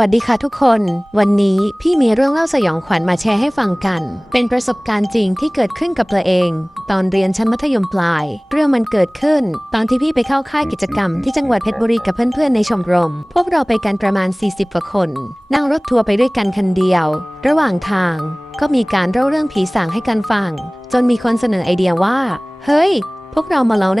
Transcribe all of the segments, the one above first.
วัสดีค่ะทุกคน วันนี้พี่มีเรื่องเล่าสยองขวัญมาแชร์ให้ฟังกัน เป็นประสบการณ์จริงที่เกิดขึ้นกับตัวเอง ตอนเรียนชั้นมัธยมปลาย เรื่องมันเกิดขึ้น ตอนที่พี่ไปเข้าค่ายกิจกรรมที่จังหวัดเพชรบุรีกับเพื่อนๆในชมรม พวกเราไปกันประมาณ 40กว่าคน นั่งรถทัวร์ไปด้วยกันคันเดียว ระหว่างทาง ก็มีการเล่าเรื่องผีสางให้กันฟัง จนมีคนเสนอไอเดียว่า เฮ้ย พวกเรามาลองเ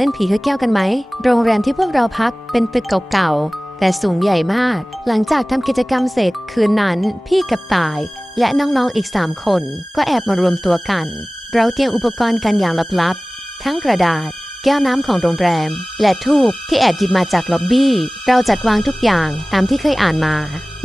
ล่นผีถ้วยแก้วกันไหม โรงแรมที่พวกเราพักเป็นตึกเก่าๆ แต่สูงใหญ่มาก หลังจากทำกิจกรรมเสร็จคืนนั้น พี่กับตาย และน้องๆอีกสามคน ก็แอบมารวมตัวกัน เราเตรียมอุปกรณ์กันอย่างลับๆ ทั้งกระดาษ แก้วน้ำของโรงแรม และทูบที่แอบหยิบมาจากล็อบบี้ เราจัดวางทุกอย่างตามที่เคยอ่านมา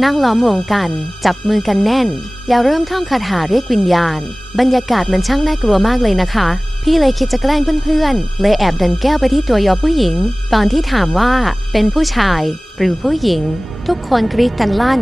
นั่งล้อมวงกัน จับมือกันแน่น อย่าเริ่มท่องคาถาเรียกวิญญาณ บรรยากาศมันช่างน่ากลัวมากเลยนะคะ พี่เลยคิดจะแกล้งเพื่อนๆ เลยแอบดันแก้วไปที่ตัวยอผู้หญิง ตอนที่ถามว่าเป็นผู้ชายหรือผู้หญิง ทุกคนกรีดกันลั่น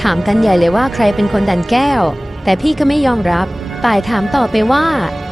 ถามกันใหญ่เลยว่าใครเป็นคนดันแก้ว แต่พี่ก็ไม่ยอมรับตายถามต่อไปว่า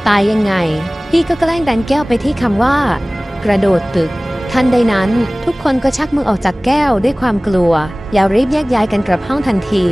ตายยังไง พี่ก็แกล้งดันแก้วไปที่คำว่า กระโดดตึก ทันใดนั้นทุกคนก็ชักมือออกจากแก้วด้วยความกลัว อย่ารีบแยกย้ายกันกลับห้องทันที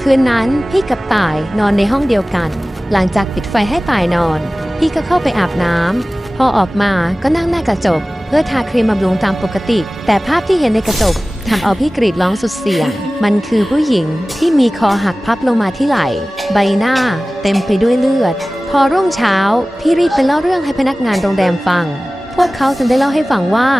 คืนนั้นพี่กับต่ายนอนในห้องเดียวกัน หลังจากปิดไฟให้ต่ายนอน พี่ก็เข้าไปอาบน้ำพอออกมาก็นั่งหน้ากระจก เพื่อทาครีมบำรุงตามปกติ แต่ภาพที่เห็นในกระจกทำเอาพี่กรีดร้องสุดเสียง มันคือผู้หญิงที่มีคอหักพับลงมาที่ไหล่ ใบหน้า เต็มไปด้วยเลือด พอรุ่งเช้า พี่รีบไปเล่าเรื่องให้พนักงานโรงแรมฟัง พวกเขาจึงได้เล่าให้ฟังว่า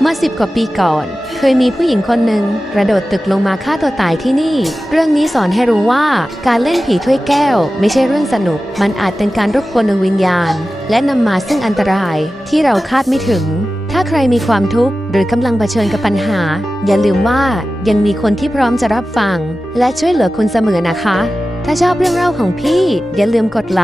เมื่อสิบกว่าปีก่อน เคยมีผู้หญิงคนหนึ่งกระโดดตึกลงมาฆ่าตัวตายที่นี่ เรื่องนี้สอนให้รู้ว่าการเล่นผีถ้วยแก้ว ไม่ใช่เรื่องสนุก มันอาจเป็นการรบกวนดวงวิญญาณ และนำมาซึ่งอันตรายที่เราคาดไม่ถึงถ้าใครมีความทุกข์หรือกำลังเผชิญกับปัญหา อย่าลืมว่ายังมีคนที่พร้อมจะรับฟัง และช่วยเหลือคุณเสมอนะคะ ถ้าชอบเรื่องเล่าของพี่ อย่าลืมกดไล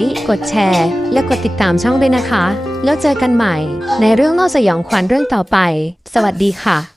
ค์ กดแชร์ และกดติดตามช่องด้วยนะคะ แล้วเจอกันใหม่ ในเรื่องเล่าสยองขวัญเรื่องต่อไป สวัสดีค่ะ